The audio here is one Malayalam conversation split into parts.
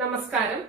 നമസ്കാരം.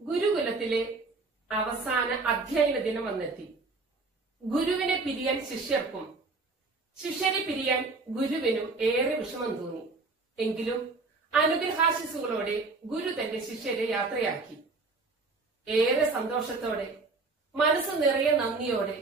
ഗുരുകുലത്തിലെ അവസാന അധ്യയന ദിനം വന്നെത്തി. ഗുരുവിനെ പിരിയാൻ ശിഷ്യർക്കും ശിഷ്യരെ പിരിയാൻ ഗുരുവിനും ഏറെ വിഷമം തോന്നി. എങ്കിലും അനുഗ്രഹാശിസുകളോടെ ഗുരു തന്റെ ശിഷ്യരെ യാത്രയാക്കി. ഏറെ സന്തോഷത്തോടെ മനസ്സ് നിറയെ നന്ദിയോടെ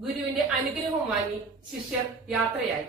ഗുരുവിന്റെ അനുഗ്രഹം വാങ്ങി ശിഷ്യർ യാത്രയായി.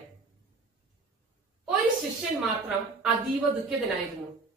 ഒരു ശിഷ്യൻ മാത്രം അതീവ ദുഃഖിതനായിരുന്നു.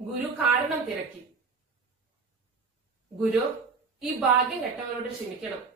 ഗുരു കാരണം തിരക്കി. ഗുരു ഈ ഭാഗ്യം കെട്ടവരോട് ക്ഷമിക്കണം.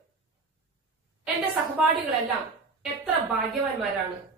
എന്റെ സഹപാഠികളെല്ലാം എത്ര ഭാഗ്യവാന്മാരാണ്.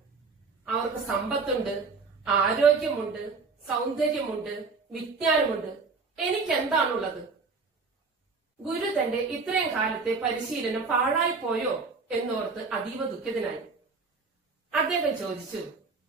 അവർക്ക് സമ്പത്തുണ്ട് ആരോഗ്യമുണ്ട് സൗന്ദര്യമുണ്ട് വിജ്ഞാനമുണ്ട്. എനിക്ക് എന്താണുള്ളത് ഗുരു തന്റെ ഇത്രയും കാലത്തെ പരിശീലനം പാഴായി പോയോ എന്നോർത്ത് അതീവ ദുഃഖിതനായി. അദ്ദേഹം ചോദിച്ചു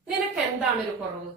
നിനക്ക് എന്താണ് ഒരു കുറവ്?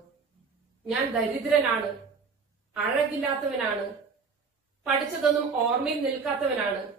ഞാൻ ദരിദ്രനാണ്. അഴകില്ലാത്തവനാണ്. പഠിച്ചതൊന്നും ഓർമ്മയിൽ നിൽക്കാത്തവനാണ്.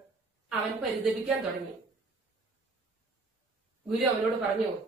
അവൻ പരിതപിക്കാൻ തുടങ്ങി. ഗുരു അവനോട് പറഞ്ഞു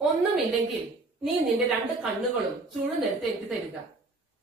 ഒന്നുമില്ലെങ്കിൽ നീ നിന്റെ രണ്ട് കണ്ണുകളും ചുഴുന്നെടുത്ത് എനിക്ക് തരിക.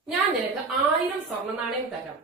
ഞാൻ നിനക്ക് ആയിരം സ്വർണ നാണയം തരാം.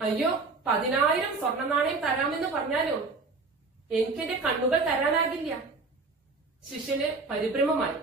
അയ്യോ പതിനായിരം സ്വർണ നാണയം തരാമെന്ന് പറഞ്ഞാലോ? എനിക്കെന്റെ കണ്ണുകൾ തരാനാകില്ല. ശിഷ്യന് പരിഭ്രമമായി.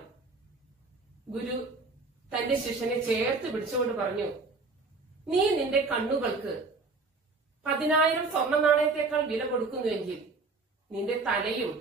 ഗുരു തന്റെ ശിഷ്യനെ ചേർത്ത് പിടിച്ചുകൊണ്ട് പറഞ്ഞു നീ നിന്റെ കണ്ണുകൾക്ക് പതിനായിരം സ്വർണ നാണയത്തെക്കാൾ വില കൊടുക്കുന്നുവെങ്കിൽ നിന്റെ തലയും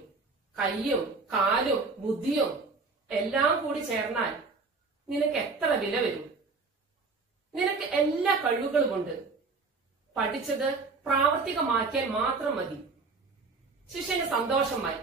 കയ്യും കാലും ബുദ്ധിയും എല്ലാം കൂടി ചേർന്നാൽ നിനക്ക് എത്ര വില വരും? നിനക്ക് എല്ലാ കഴിവുകളുമുണ്ട് പഠിച്ചത് പ്രാവർത്തികമാക്കിയാൽ മാത്രം മതി. ശിഷ്യന് സന്തോഷമായി.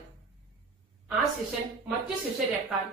ആ ശിഷ്യൻ മറ്റു ശിഷ്യരെക്കാൾ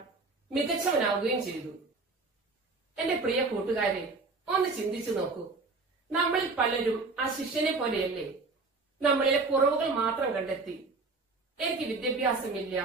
മികച്ചവനാവുകയും ചെയ്തു. എന്റെ പ്രിയ കൂട്ടുകാരെ ഒന്ന് ചിന്തിച്ചു നോക്കൂ. നമ്മളിൽ പലരും ആ ശിഷ്യനെ പോലെയല്ലേ? നമ്മളിലെ കുറവുകൾ മാത്രം കണ്ടെത്തി. എനിക്ക് വിദ്യാഭ്യാസമില്ല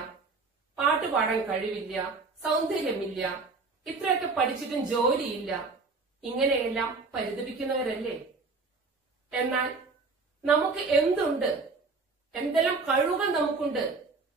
പാട്ട് പാടാൻ കഴിവില്ല സൗന്ദര്യമില്ല ഇത്രയൊക്കെ പഠിച്ചിട്ടും ജോലിയില്ല. ഇങ്ങനെയെല്ലാം പരിതപിക്കുന്നവരല്ലേ? എന്നാൽ നമുക്ക് എന്തുണ്ട്? എന്തെല്ലാം കഴിവുകൾ നമുക്കുണ്ട്?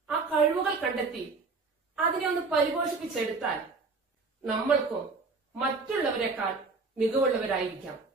ആ കഴിവുകൾ കണ്ടെത്തി അതിനെ ഒന്ന് പരിപോഷിപ്പിച്ചെടുത്താൽ നമ്മൾക്കും മറ്റുള്ളവരെക്കാൾ മികവുള്ളവരായിരിക്കാം.